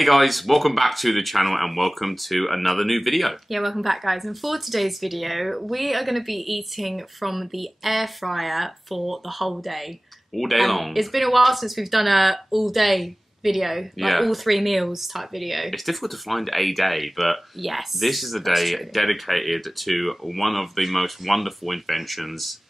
Hey guys, welcome back to the channel and welcome to another new video. Yeah, welcome back guys. And for today's video, we are going to be eating from the air fryer for the whole day. All day And long. It's been a while since we've done a all day video, like Yeah. all three meals type video. It's difficult to find a day, but Yes. this is a day dedicated to one of the most wonderful inventions,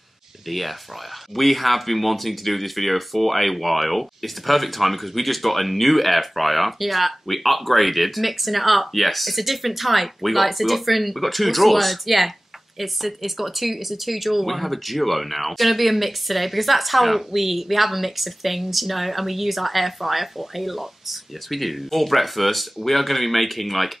the air fryer. We have been wanting to do this video for a while. It's the perfect time because we just got a new air fryer. Yeah, We upgraded. mixing it up. Yes. It's a different type. We got- like it's a we got- different. we got two drawers. word? Yeah, it's a, it's got two. It's a two drawer we one. have a duo now. It's going to be a mix today because that's how Yeah. we we have a mix of things, you know, and we use our air fryer for a lot. Yes, we do. For breakfast, we are going to be making like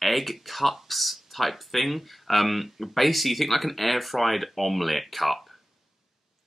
egg cups type thing. Um, basically, think like an air fried omelette cup.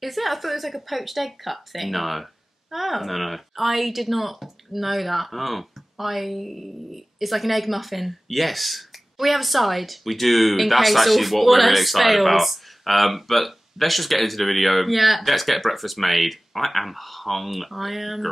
Is it? I thought it was like a poached egg cup thing. No, Oh. no, no. I did not know that. Oh, I it's like an egg muffin. yes, We have a side. we do. In That's case actually all- what all we're really else excited fails. about. Um, but let's just get into the video. Yeah. Let's get breakfast made. I am hungry. I am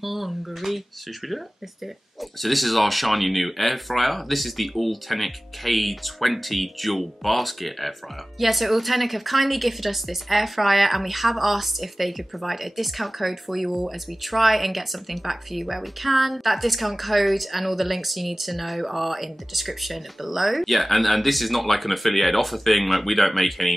hungry. So should we do it? Let's do it. So this is our shiny new air fryer. This is the Ultenic K20 dual basket air fryer. Yeah, so Ultenic have kindly gifted us this air fryer and we have asked if they could provide a discount code for you all as we try and get something back for you where we can. That discount code and all the links you need to know are in the description below. Yeah, and, and this is not like an affiliate offer thing. Like we don't make any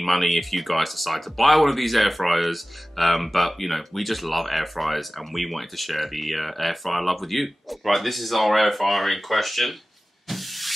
money if you guys decide to buy one of these air fryers. Um, but you know, we just love air fryers, and we wanted to share the uh, air fryer love with you. Right, this is our air fryer in question.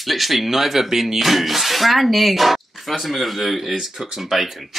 Literally never been used. Brand new. First thing we're going to do is cook some bacon.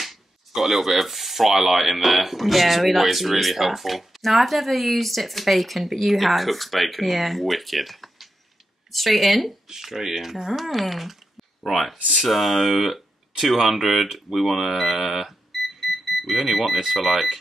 Got a little bit of Frylight in there, which Yeah, is we like always to really helpful. No, I've never used it for bacon, but you It have. cooks bacon Yeah. wicked. Straight in. Straight in. Oh. Right, so 200, we want to. We only want this for like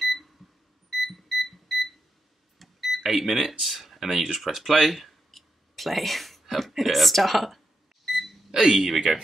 eight minutes, and then you just press play. Play. Yeah. Start. Hey, here we go.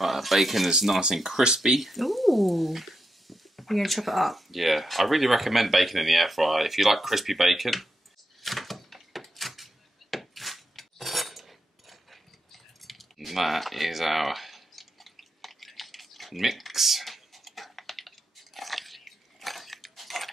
Right, bacon is nice and crispy. Ooh. You're going to chop it up. Yeah, I really recommend bacon in the air fryer if you like crispy bacon. That is our mix.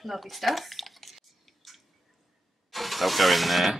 Lovely stuff. They'll go in there.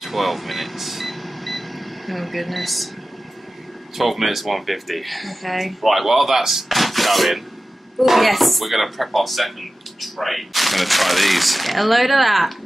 12 minutes. Oh, goodness. 12 minutes, 150. Okay. Right, while that's going, Oh, yes. we're going to prep our second tray. I'm going to try these. Get a load of that.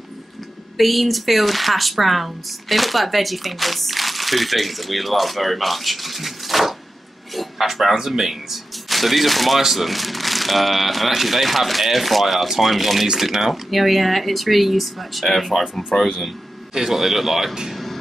Beans filled hash browns. They look like veggie fingers. Two things that we love very much hash browns and beans. So these are from Iceland, uh, and actually they have air fryer times on these now. Oh, yeah, it's really useful actually. Air fry from Frozen. Here's what they look like.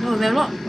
Oh, they're a lot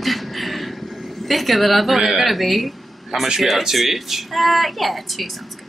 thicker than I thought they were going to be. How That's much should we have? good. Two each? Uh, yeah, two sounds good.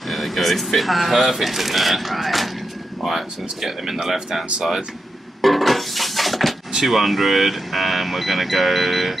There they go. They fit Perfect. perfect in there. Right. Right, so let's get them in the left hand side. 200, and we're going to go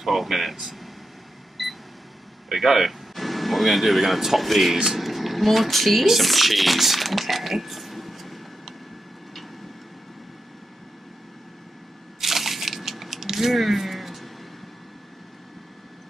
12 minutes. There we go. What we're going to do, we're going to top these More cheese? some cheese. Okay. Hmm.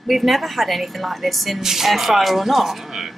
We've never had anything like this in air fryer or not. No.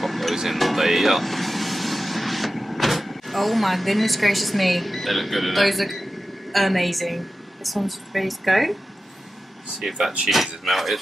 Pop those in. There you go. Oh my goodness gracious me. They look good in Those look amazing. This one's ready to go. See if that cheese is melted.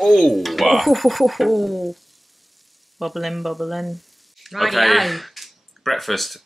Oh! wow. Ooh. Bubbling, bubbling. Okay. Breakfast.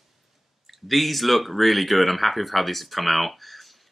These look really good. I'm happy with how these have come out.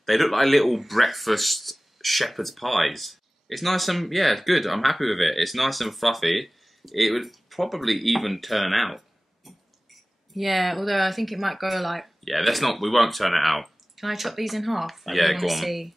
They look like little breakfast shepherd's pies. It's nice and, yeah, good. I'm happy with it. It's nice and fluffy. It would probably even turn out. Yeah, although I think it might go like. Yeah, let's not, we won't turn it out. Can I chop these in half? I Yeah, go on. See.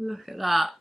Look at that.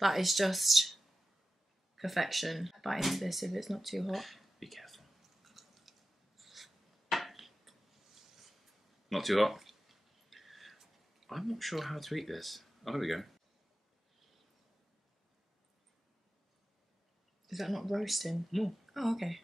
That is just perfection. Bite into this if it's not too hot. Be careful. Not too hot. I'm not sure how to eat this. Oh, here we go. Is that not roasting? No. Oh, okay.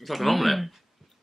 It's like an omelette. Mm.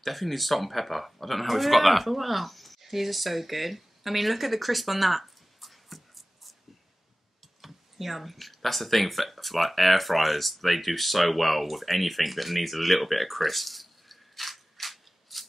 Definitely needs salt and pepper. I don't know how we Oh, forgot yeah, I that. forgot that. These are so good. I mean, look at the crisp on that. Yum. That's the thing for, for like air fryers. They do so well with anything that needs a little bit of crisp.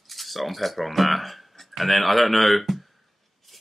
Salt and pepper on that, and then I don't know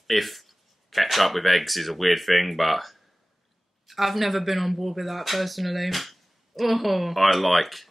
if ketchup with eggs is a weird thing, but I've never been on board with that personally. Oh, I like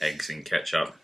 eggs in ketchup.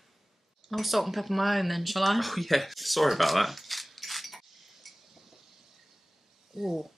I'll salt and pepper my own then, shall I? Oh yeah, sorry about that. Ooh.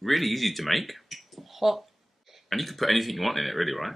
Really easy to make, Hot. and you can put anything you want in it, really, right?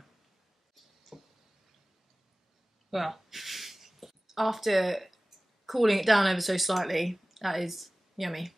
Well, after cooling it down ever so slightly, that is yummy.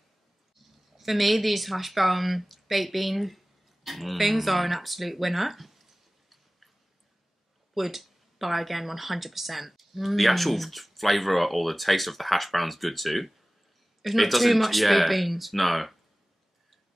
For me, these hash brown baked bean things mm. are an absolute winner. Would buy again 100%. The actual flavour or the taste of the hash brown's good too. It's it not doesn't. too much yeah, baked beans. No,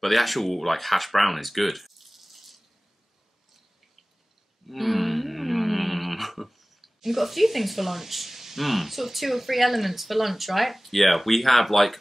but the actual like hash brown is good. Mm. We've got a few things for lunch. Mm. Sort of two or three elements for lunch, right? Yeah, we have like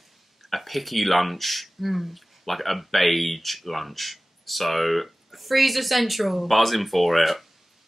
a picky lunch, Mm. like a beige lunch. So Freezer Central. buzzing for it.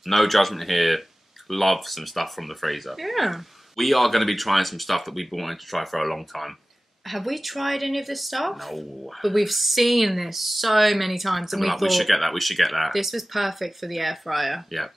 No judgment here. Love some stuff from the freezer. yeah. We are going to be trying some stuff that we've been wanting to try for a long time. Have we tried any of this stuff? No, But we've seen this so many times, and we like, thought we should get that. We should get that. this was perfect for the air fryer. Yeah.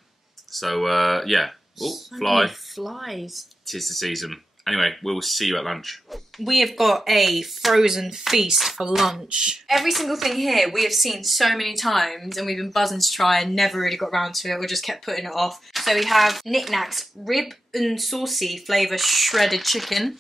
So uh, yeah, oh, So fly. flies. Tis the season. Anyway, we'll see you at lunch. We have got a frozen feast for lunch. Every single thing here we have seen so many times and we've been buzzing to try and never really got round to it. We just kept putting it off. So we have Nik Naks rib and saucy flavour shredded chicken.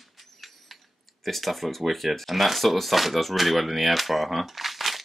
This stuff looks wicked, and that sort of stuff that does really well in the air fryer, huh?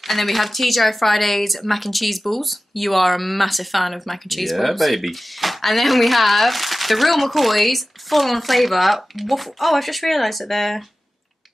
And then we have TGI Fridays mac and cheese balls. You are a massive fan of mac and cheese yeah, balls. Yeah, baby. And then we have the real McCoy's full on flavour waffle. Oh, I've just realised that they're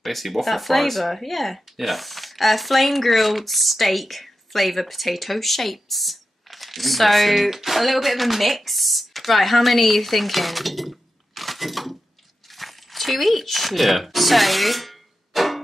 Basically, waffle that fries. flavour. Yeah. Yeah. Uh, flame grilled steak flavour potato shapes. So a little bit of a mix. Right, how many are you thinking? Two each. Yeah. So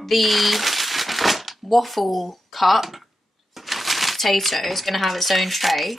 the waffle cup potato is going to have its own tray.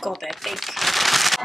God, they're big.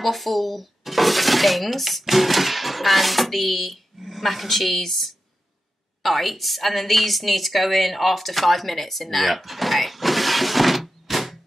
Waffle things and the mac and cheese bites, and then these need to go in after five minutes in there. Yeah. Okay.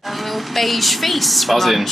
A little beige feast. Buzzing.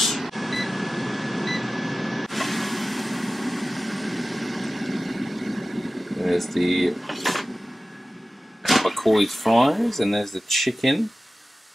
There's the McCoy's fries, and there's the chicken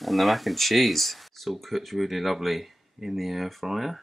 and the mac and cheese. It's all cooked really lovely in the air fryer.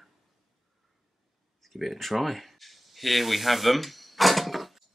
Let's give it a try. Here we have them.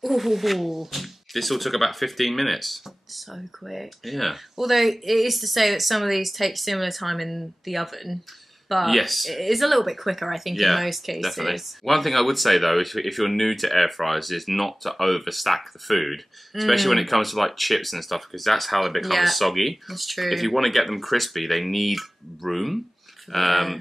Ooh, This all took about 15 minutes. so quick. Yeah. Although it is to say that some of these take similar time in the oven, but Yes. it is a little bit quicker, I think, Yeah, in most cases. Definitely. One thing I would say though, if, if you're new to air fryers, is not to overstack the food, especially when it comes to like chips and stuff, because that's how they become Mm. Yeah. soggy. That's true. If you want to get them crispy, they need room. Yeah. Um,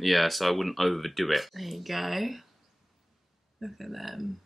yeah, so I wouldn't overdo it. There you go. Look at them.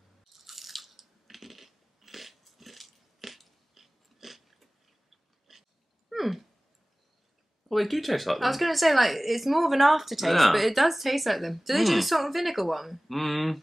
Well, they do taste like I was going to say, like, it's more of an aftertaste, Yeah. but it does taste like them. Do they do Mm. the salt and vinegar one? Mm,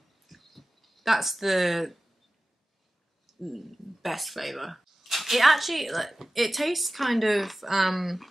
That's the best flavour. It actually, like, it tastes kind of, um,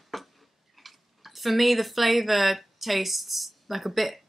for me, the flavour tastes like a bit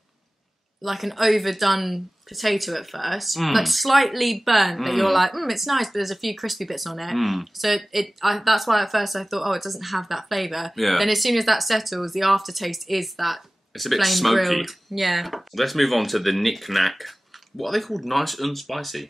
like an overdone potato at first, Mm. like slightly burnt. That you're Mm. like, mm, it's nice, but there's a few crispy bits on it. mm. So it, I, that's why at first I thought, oh, it doesn't have that flavour. Yeah. Then as soon as that settles, the aftertaste is that It's a bit smoky. grilled. Yeah. Let's move on to the Nik Nak. What are they called? Nice and spicy?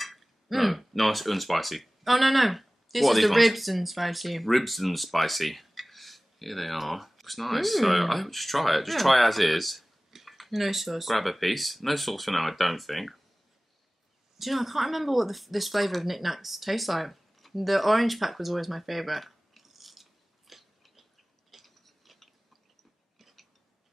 No, nice and spicy. Oh no no, this What is the ones? ribs and spicy. Ribs and spicy. Here they are. Looks nice. So Mm. I think we just try it. Just Yeah. try as is. No sauce. Grab a piece. No sauce for now, I don't think. Do you know, I can't remember what the, this flavour of Nik Naks tastes like. The orange pack was always my favourite.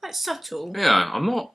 Quite subtle. Yeah, I'm not.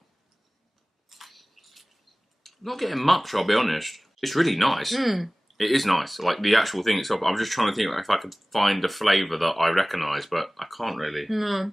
Not getting much, I'll be honest. It's really nice. Mm. It is nice. Like the actual thing itself. I'm just trying to think if I could find a flavour that I recognise, but I can't really. No.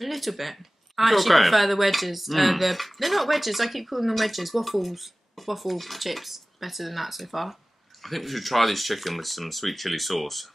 A little bit. I actually okay. prefer the wedges. Uh, Mm. the They're not wedges, I keep calling them wedges. Waffles. Waffle chips. Better than that so far. I think we should try this chicken with some sweet chili sauce.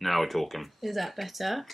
Now we're talking. Is that better?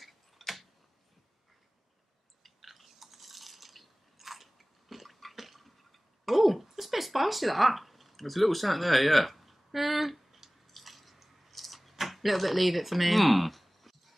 Oh, that's a bit spicy that. There's a little something there, yeah. Hmm. A little bit leave it for me. Hmm.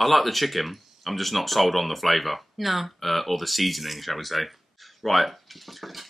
I like the chicken. I'm just not sold on the flavour No. uh, or the seasoning, shall we say. Right.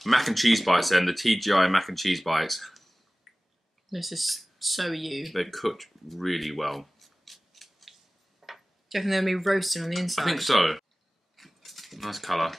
Mac and cheese bites then, the TGI mac and cheese bites. This is so you. They're cooked really well. Do you reckon they'll be roasting on the inside? I think so. Nice colour.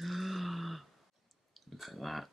Look at that.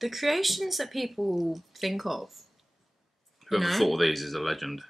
The creations that people think of. Whoever No. thought of these is a legend.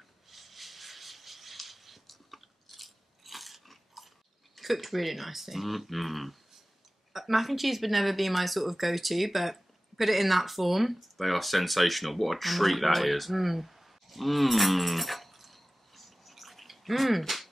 Cooked really nicely. Mm-mm. Mac and cheese would never be my sort of go-to, but put it in that form. They are sensational. What a treat that is. that God. is. Mm. Mmm. Mm.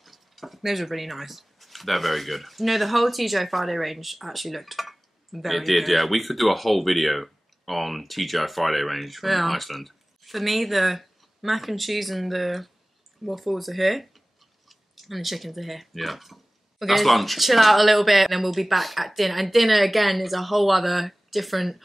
Those are really nice. They're very good. No, the whole TGI Friday range actually looked very good. it did, good. yeah. We could do a whole video on TGI Friday range from Yeah. Iceland. For me, the mac and cheese and the waffles are here, and the chickens are here. Yeah. We're That's lunch. chill out a little bit, and then we'll be back at dinner. And dinner again is a whole other different.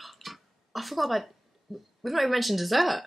I forgot about. We've not even mentioned dessert.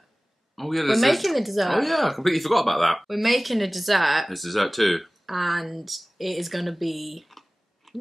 Oh yeah, We're making the dessert. Oh yeah, I completely forgot about that. We're making a dessert, There's dessert too. and it is going to be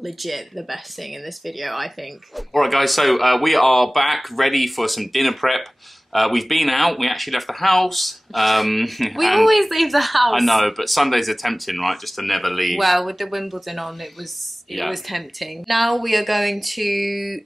legit the best thing in this video, I think. All right, guys. So uh, we are back, ready for some dinner prep. Uh, we've been out. We actually left the house. Um, We always leave the house. I know, but Sundays are tempting, right? Just to never leave. Well, with the Wimbledon on, it was it Yeah. was tempting. Now we are going to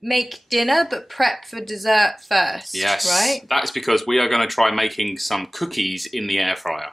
make dinner, but prep for dessert first. Yes, Right. That's because we are going to try making some cookies in the air fryer.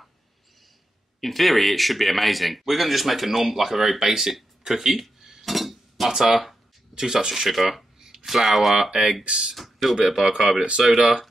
In theory, it should be amazing. We're going to just make a norm, like a very basic cookie: butter, two types of sugar, flour, eggs, a little bit of bicarbonate soda,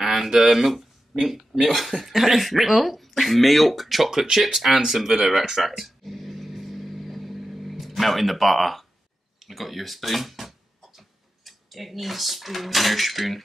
and uh, milk, milk, milk, milk, milk, chocolate chips, and some vanilla extract. Melt in the butter. I got you a spoon. Don't need a spoon. No spoon.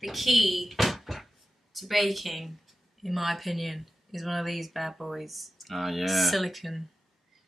The key to baking, in my opinion, is one of these bad boys. Ah, yeah. Silicon.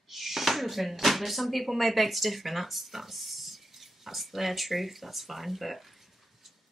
Silicon. Though some people may beg to differ, and that's that's that's their truth. That's fine. But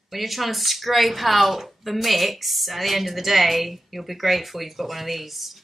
when you're trying to scrape out the mix, at the end of the day, you'll be grateful you've got one of these.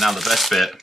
Now the best bit,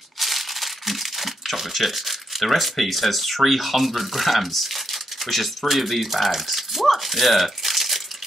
chocolate chips. The recipe says 300 grams, which is three of these bags. What? Yeah,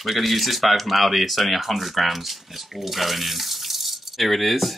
we're going to use this bag from Aldi. It's only 100 grams. It's all going in. Here it is,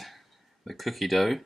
the cookie dough.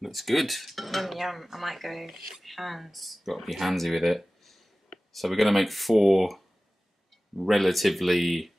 Looks good. Yum yum. I might go hands. Got to be handsy with it. So we're going to make four relatively.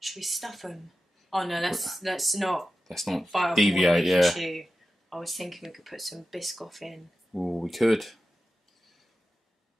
Should we stuff them? Oh no, let's let's not Let's not deviate. more than we Yeah. can chew. I was thinking we could put some Biscoff in. Ooh, we could.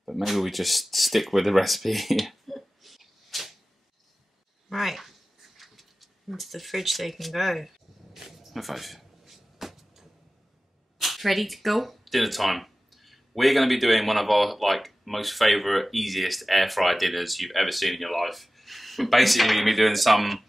But maybe we just stick with the recipe. Right. Into the fridge they can go. High five. Ready to go? dinner time. We're going to be doing one of our like most favourite, easiest air fryer dinners you've ever seen in your life. We're basically going to be doing some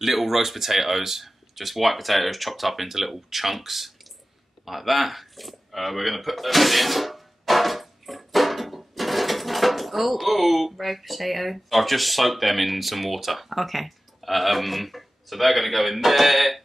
little roast potatoes, just white potatoes chopped up into little chunks, like that. Uh, we're going to put those in. Oh, Oh, roast potato. I've just soaked them in some water. Okay. Um, so they're going to go in there.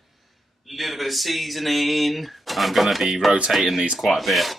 A little bit of seasoning. I'm going to be rotating these quite a bit.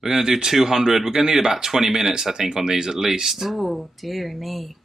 We're going to do 200. We're going to need about 20 minutes, I think, on these at least. Oh, dear me.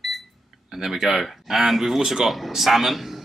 And there we go. And we've also got salmon.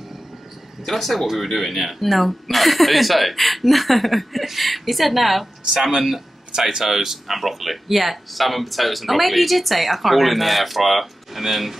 Did I say what we were doing? Yeah. No. No, I didn't say. no. you said now. Salmon, potatoes, and broccoli. Yeah. Salmon, potatoes, and Or broccoli. maybe you did say. I can't All remember. in the air fryer. And then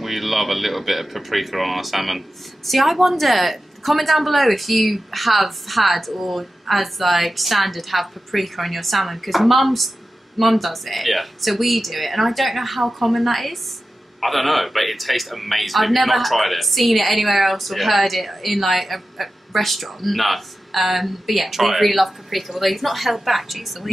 we love a little bit of paprika on our salmon. See, I wonder. Comment down below if you have had or as like standard have paprika on your salmon because mum's mum does it. Yeah. So we do it, and I don't know how common that is. I don't know, but it tastes amazing. I've never tried it. seen it anywhere else or Yeah. heard it in like a, a restaurant. No. Um, but yeah, Try we it. really love paprika. Although you've not held back, jeez Louise.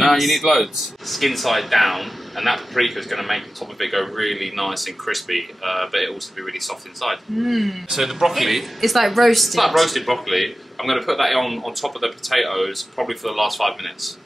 No, you need loads. Skin side down, and that paprika is going to make the top of it go really nice and crispy, uh, but it also be really soft inside. Mm. So the broccoli, It's like roasted. it's roasted. like roasted broccoli. I'm going to put that on on top of the potatoes, probably for the last five minutes.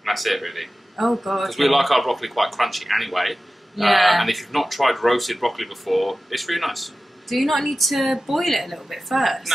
And that's it, really. Oh god. Because we like our broccoli quite crunchy anyway. Uh, Yeah. and if you've not tried roasted broccoli before, it's really nice. Do you not need to boil it a little bit first?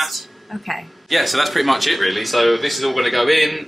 Nah. Okay. Yeah, so that's pretty much it really. So this is all going to go in.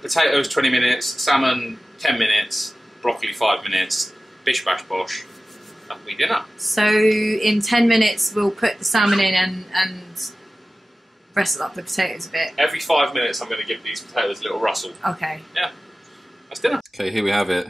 Potatoes 20 minutes, salmon 10 minutes, broccoli 5 minutes, bish bash bosh. That'll be dinner. So in ten minutes we'll put the salmon in and and wrestle up the potatoes a bit. Every 5 minutes I'm going to give these potatoes a little rustle. Okay. Yeah. That's dinner. Okay, here we have it.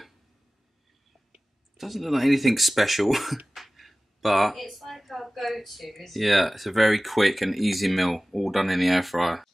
Doesn't look like anything special, but It's like our go-to, isn't yeah, it's a very quick and easy meal, all done in the air fryer.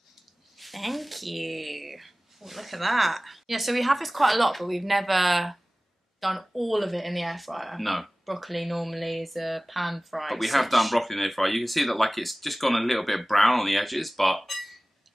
Thank you. Oh, look at that. Yeah, so we have this quite a lot, but we've never done all of it in the air fryer. No, Broccoli normally is a pan fry. but we have done broccoli in the air fryer. You can see that like it's just gone a little bit brown on the edges, but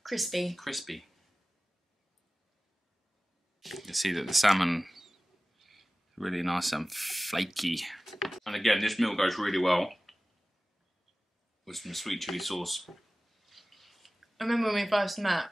crispy. crispy. You can see that the salmon really nice and flaky. And again, this meal goes really well with some sweet chili sauce. I remember when we first met,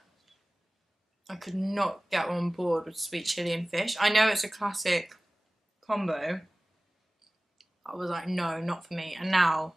I could not get on board with sweet chili and fish. I know it's a classic combo. I was like, no, not for me. And now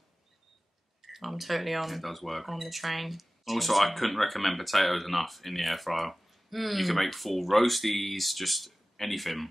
I'm totally on. It does work. on the train. Also, I couldn't recommend potatoes enough in the air fryer. Mm. You can make full roasties, just anything.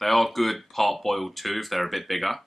They are good part boiled too if they're a bit bigger.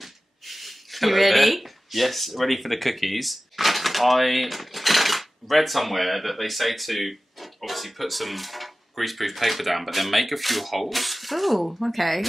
You Hello ready? Yes, ready for the cookies. I read somewhere that they say to obviously put some greaseproof paper down, but then make a few holes. Oh, okay.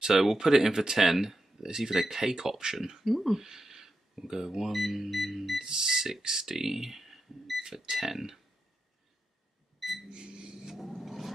So we'll put it in for 10. There's even a cake option. Mm. We'll go 160 for 10.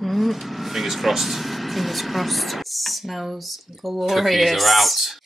Mm. Fingers crossed. Fingers crossed. Smells glorious. Cookies are out.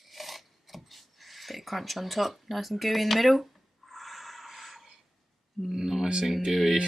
Bit of crunch on top, nice and gooey in the middle. Nice and gooey.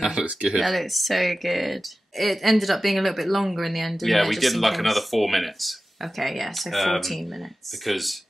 That looks good. That looks so good. It ended up being a little bit longer in the end. yeah, it, we did like case? another four minutes Okay, yeah, so Um, 14 minutes. because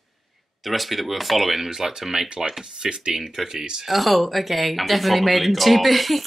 the recipe that we were following was like to make like 15 cookies. Oh, okay. And Definitely made them probably too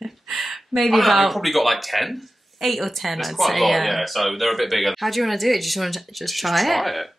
big. Maybe I don't know, we probably got like 10. Eight or ten, That's I'd quite say. a lot, yeah. yeah. So they're a bit bigger. How do you want to do it? Just want to just, Just try, it? try it.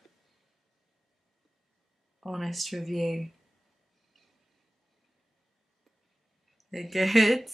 Honest review. They're good.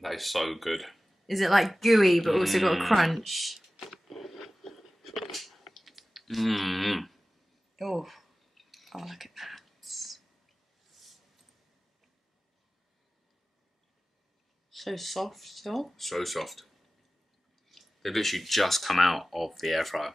That is so good. Is it like gooey but also got a Mm. crunch? Mm. Oh, oh, look at that. So soft still. So soft. They've literally just come out of the air fryer.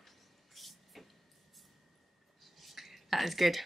That is good.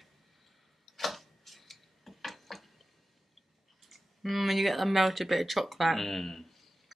Mm, when you get the melted bit of chocolate. Mm.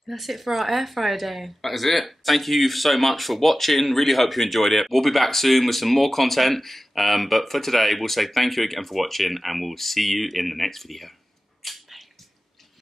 That's it for our air fryer day. That is it. Thank you so much for watching. Really hope you enjoyed it. We'll be back soon with some more content. Um, but for today, we'll say thank you again for watching and we'll see you in the next video.